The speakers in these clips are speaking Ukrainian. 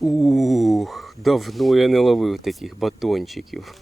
Ух, давно я не ловив таких батончиків.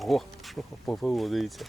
О, повело, дивіться.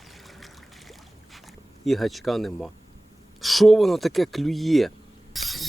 І гачка нема. Що воно таке клює?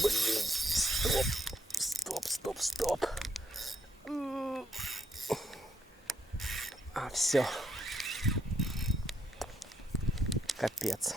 Блін, стоп, стоп, стоп, стоп. А, все. Капець.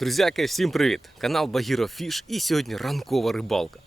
Друзяки, всім привіт! Канал Багіро Фіш і сьогодні ранкова рибалка.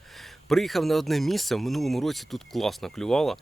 Приїхав на одне місце, в минулому році тут класно клювало.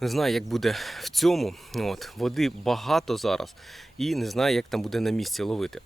Не знаю, як буде в цьому. От, води багато зараз і не знаю, як там буде на місці ловити.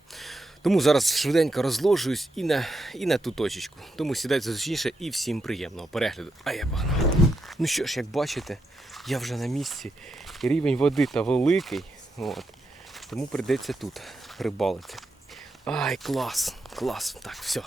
Тому зараз швиденько розложуюсь і на, і на ту точечку. Тому сідайте зручніше і всім приємного перегляду. А я погнав. Ну що ж, як бачите, я вже на місці. Рівень води та великий. От, тому прийдеться тут рибалити. Ай, клас, клас. Так, все,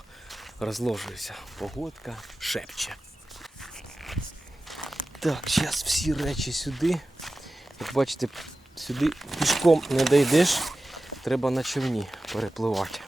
розложуюся. Погодка шепче. Так, зараз всі речі сюди. Як бачите, сюди пішком не дійдеш, треба на човні перепливати.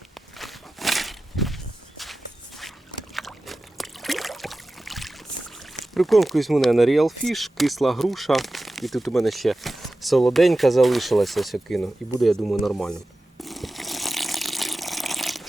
Прикормкою у мене на Real Fish, кисла груша. І тут у мене ще солоденька залишилася, ось я кину. І буде, я думаю, нормально.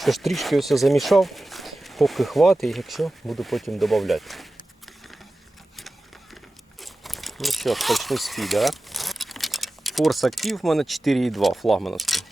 Що ж трішки ось замішав, поки хватить, якщо буду потім додавати. Ну що почну з фіда. Форс актив в мене 4,2 флагмановський.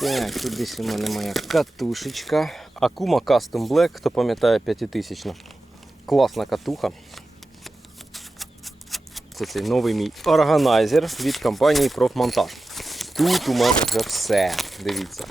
Так, тут десь у мене моя катушечка. Акума Custom Black, хто пам'ятає 5000. Класна катуха. Це цей новий мій органайзер від компанії Профмонтаж. Тут у мене вже все. Дивіться.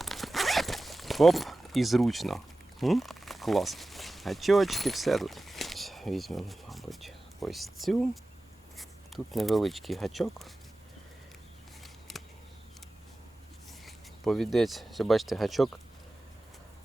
Хоп, і зручно. М? Клас. Гачочки, все тут. Візьмемо, мабуть, ось цю. Тут невеличкий гачок. Повідець, все бачите, гачок.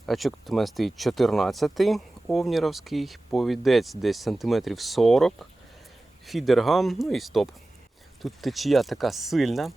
Гачок тут у мене стоїть 14 овніровський, повідець десь сантиметрів 40, фідергам, ну і стоп. Тут течія така сильна.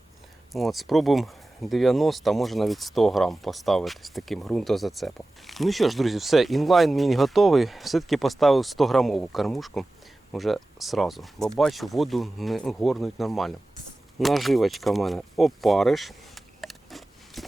От, Спробуємо 90, а може навіть 100 грам поставити з таким ґрунтозацепом. Ну що ж, друзі, все, інлайн мій готовий. Все-таки поставив 100 грамову кормушку вже сразу, бо бачу, воду не горнуть нормально. Наживочка в мене опариш.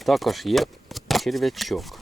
Також є черв'ячок.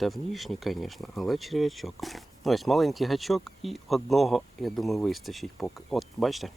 Давнішній, звісно, але черв'ячок. Ось маленький гачок і одного, я думаю, вистачить поки. От, бачите?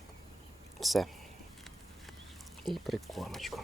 Все. І прикормочку.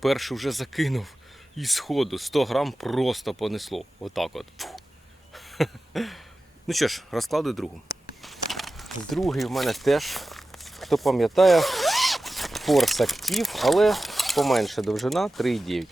Першу вже закинув і сходу 100 грам просто понесло. Отак от. Фу. Ну що ж, розкладу другу. Другий в мене теж, хто пам'ятає, Force Active, але поменше довжина 3,9.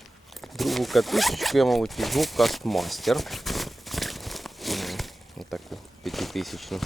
Другу катушечку я, мабуть, візьму. М, Отаку п'ятитисячну.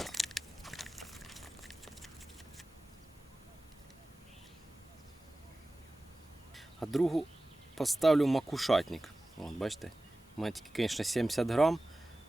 А другу поставлю макушатник. От, бачите? Мене тільки, звісно, 70 грам,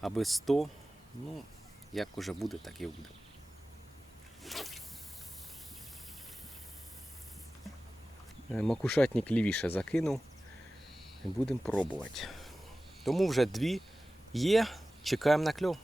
аби 100. Ну, як уже буде, так і буде. Е, Макушатник лівіше закинув. Будемо пробувати. Тому вже дві є. Чекаємо на кльов.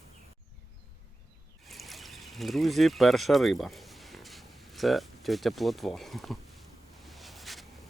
Друзі, перша риба. Це тьотя плотва.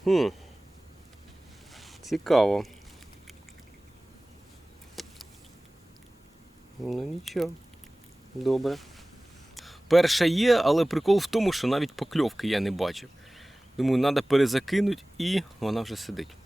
Хм. Цікаво. Ну нічого. Добре. Перша є, але прикол в тому, що навіть покльовки я не бачив. Думаю, треба перезакинути і вона вже сидить.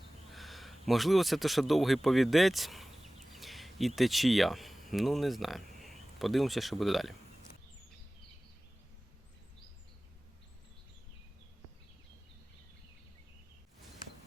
Можливо, це те, що довгий повідець і течія. Ну, не знаю. Подивимося, що буде далі.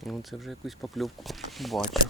Ну, це вже якусь покльовку бачу.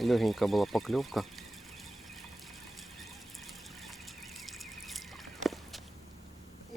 Легенька була покльовка.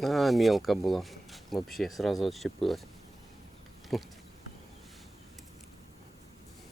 А, мелко була. Вообще, сразу отщепилась.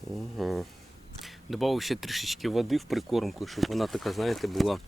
Угу. Добавив ще трішечки води в прикормку, щоб вона така, знаєте, була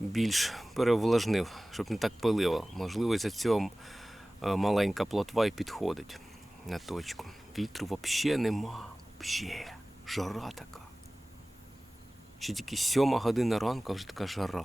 більш перевлажнив, щоб не так пилило. Можливо, за цього е, маленька плотва і підходить на точку. Вітру взагалі нема. Взагалі. Жара така. Ще тільки сьома година ранку, вже така жара.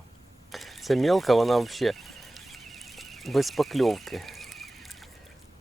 Це мелка, вона взагалі без покльовки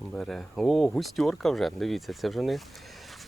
бере. О, густерка вже. Дивіться, це вже не,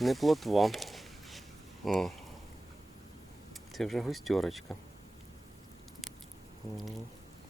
не плотва. О. Це вже густерочка.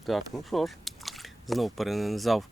Так, ну що ж. Знов перенизав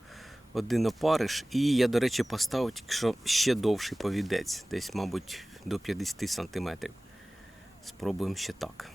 один опариш. І я, до речі, поставив що ще довший повідець. Десь, мабуть, до 50 см. Спробуємо ще так.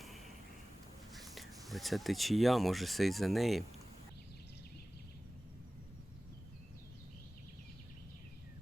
Бо ця течія, може все із за неї.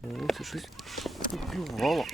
Ну, це щось клювало.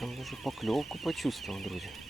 Там даже поклевку почувствовал, друзья.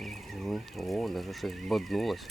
Мгм. О, даже щось боднулось.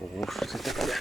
О, що це таке?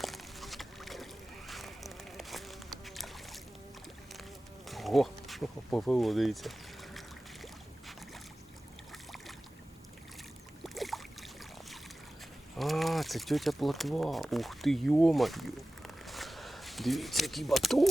О, повело, дивіться. А, це тетя плотва. Ух ти, йомаю. Дивіться, який батон.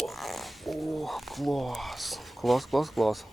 Ох, клас. Клас, клас, клас.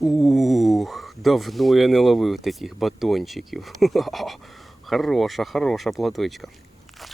Ух, давно я не ловив таких батончиків. Хороша, хороша платвичка.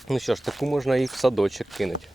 Ну що ж, таку можна і в садочок кинути.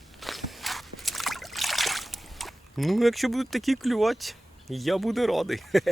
Ну, якщо будуть такі клювати, я буду радий.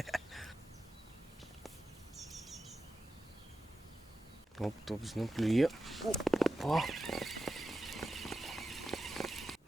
Оп, топ, знов клює. Опа.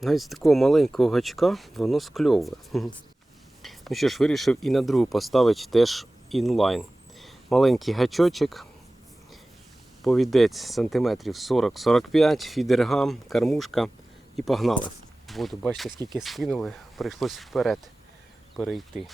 Навіть з такого маленького гачка воно скльовує. Ну що ж, вирішив і на другу поставити теж інлайн. Маленький гачочок, повідець сантиметрів 40-45, фідергам, кормушка і погнали. Воду, бачите, скільки скинули, прийшлось вперед перейти.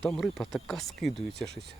Там риба така скидується щось.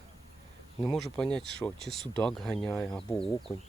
Не можу зрозуміти, що, чи судак ганяє або окунь.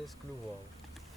Все склювало.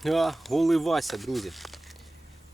А, голий Вася, друзі.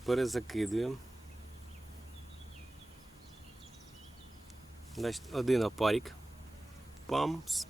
Перезакидуємо. Значить, один опарик. Памс.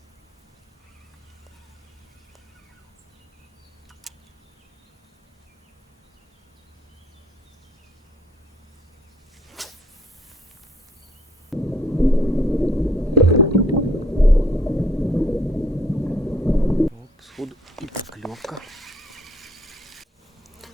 Оп, сходу і покльовка.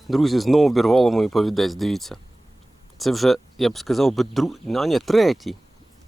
Друзі, знову обірвало мою повідець, дивіться. Це вже, я б сказав, би дру... А, ні, третій.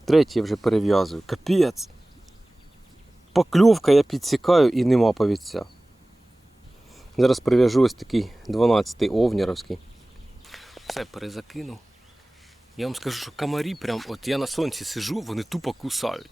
Третій я вже перев'язую. Капець. Покльовка я підсікаю і нема повідця. Зараз прив'яжу ось такий 12-й овняровський. Все перезакинув. Я вам скажу, що комарі прям, от я на сонці сижу, вони тупо кусають.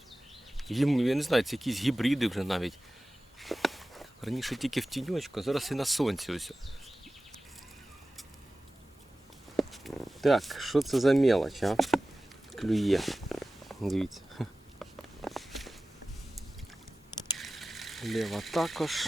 Їм, я не знаю, це якісь гібриди вже навіть. Раніше тільки в тіньочку, а зараз і на сонці ось. Так, що це за мелоч, а? Клює. Дивіться. Лева також.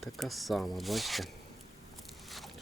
Така сама, бачите?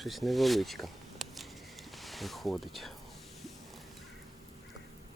Щось невеличка виходить.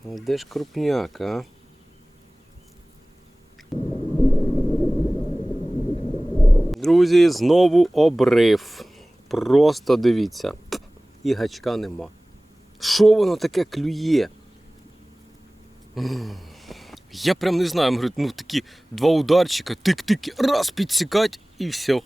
Ну де ж крупняк, а? Друзі, знову обрив. Просто дивіться. І гачка нема. Що воно таке клює? Я прям не знаю, говорю, ну такі два ударчика, тик-тик, раз підсікать і все.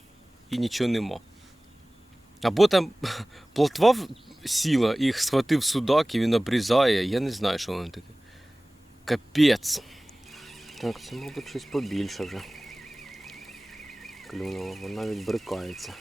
І нічого нема. Або там плотва сіла, їх схватив судак і він обрізає. Я не знаю, що воно таке. Капець. Так, це, мабуть, щось побільше вже. Клюнуло, воно навіть брикається.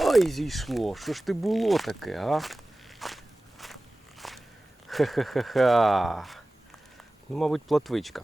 Ой, зійшло. Що ж ти було таке, а? Ха-ха-ха-ха. Ну, мабуть, плотвичка.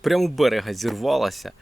Прямо у берега зірвалася.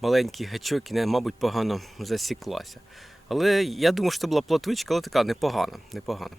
Маленький гачок і, мабуть, погано засіклася. Але я думаю, що це була плотвичка, але така непогана. непогана.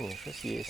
О, щось є.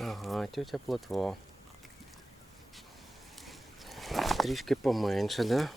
Ага, тетя плотва. Трішки поменше, да?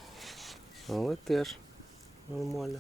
Але теж нормально.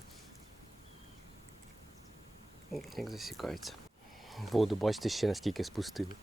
Як засікається. Воду, бачите, ще наскільки спустили.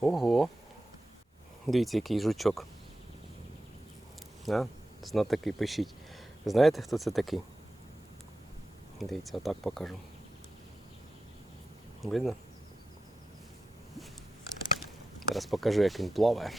Ого! Дивіться, який жучок. А? Знатоки пишіть. Знаєте, хто це такий? Дивіться, отак покажу. Видно? Зараз покажу, як він плаває.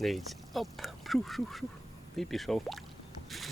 Дивіться. Оп, шух, шух, шух. І пішов.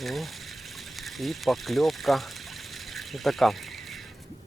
О, і покльовка. Ну така.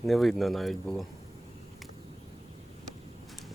Не видно навіть було.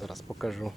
Зараз покажу.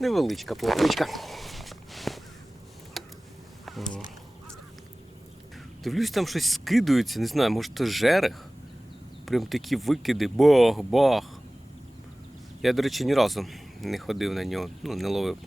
Невеличка плотвичка. Дивлюсь, там щось скидується, не знаю, може то жерех. Прям такі викиди, бах-бах. Я, до речі, ні разу не ходив на нього, ну, не ловив.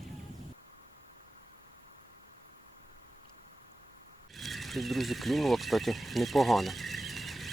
Щось, друзі, клюнуло, кстати, непогано.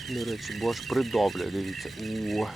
До речі, бо аж придавлює, дивіться. О.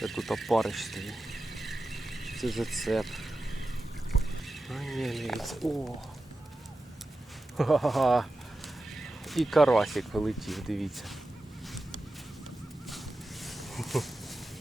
Це тут опариш стоїть. Це зацеп. А ні, дивіться. О. Ха-ха-ха. І карасик полетів, дивіться.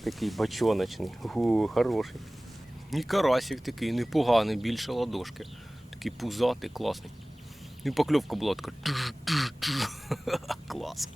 Такий бачоночний. У, хороший. І карасик такий непоганий, більше ладошки. Такий пузатий, класний. І покльовка була така. Клас.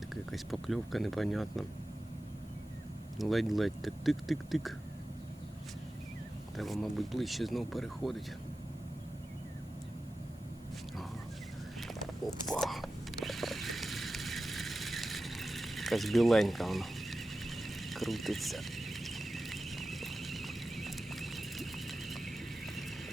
Така якась покльовка непонятна. Ледь-ледь так тик-тик-тик. Треба, мабуть, ближче знов переходить. Ага. Опа. Якась біленька вона крутиться.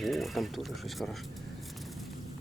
О, там теж щось хороше.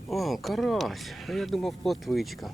О, карась. А я думав плотвичка.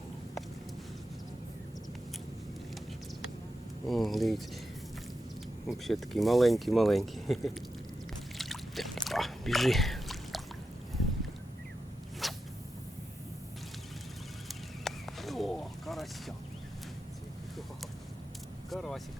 О, дивіться. Взагалі такий маленький, маленький. Біжи. О, карася. Карасик.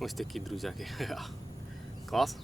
Ось такі друзяки. Клас.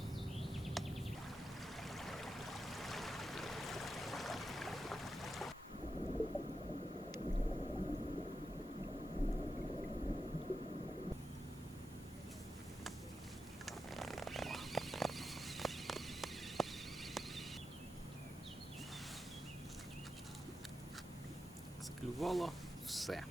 Склювало все.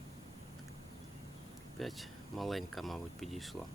П'ять маленька, мабуть, підійшла.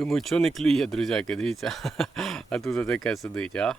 Думаю, що не клює, друзяки, дивіться. А тут таке сидить, а?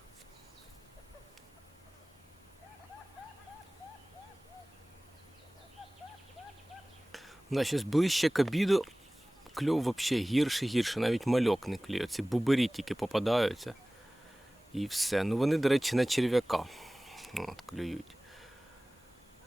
На щось ближче к обіду кльов взагалі гірше, гірше, навіть мальок не клює. Ці бубері тільки попадаються. І все. Ну вони, до речі, на черв'яка. От, клюють.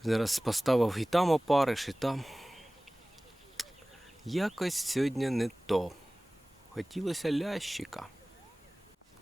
Зараз поставив і там опариш, і там. Якось сьогодні не то. Хотілося лящика.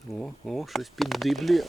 О, о, щось піддиблює.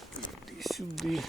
Іди сюди.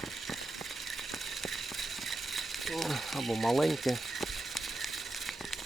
О, або маленьке.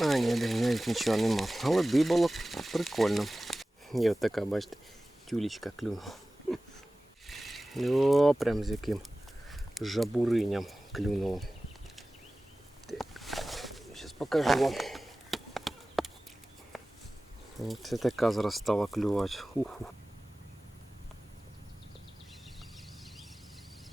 А, ні, навіть нічого нема. Але дибало прикольно. Є от така, бачите, тюлечка клюнула. О, прям з яким жабуриням клюнуло. Так, зараз покажу вам. Це така зараз стала клювати. Уху.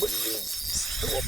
Блін, стоп,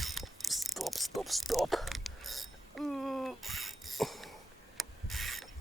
стоп, стоп, стоп.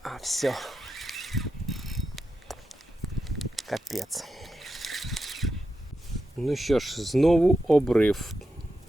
А, все. Капець. Ну що ж, знову обрив.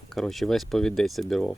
Коротше, весь повідець обірвав.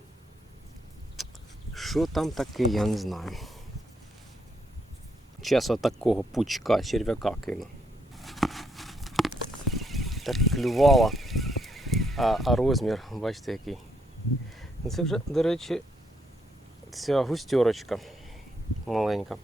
Що там таке, я не знаю. Час отакого пучка черв'яка кину. так клювала. А, а розмір, бачите який. Ну, Це вже, до речі, ця густерочка маленька.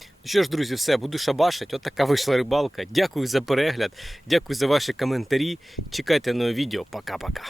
Ну що ж, друзі, все, буду шабашить. От така вийшла рибалка. Дякую за перегляд, дякую за ваші коментарі. Чекайте нове відео. Пока-пока.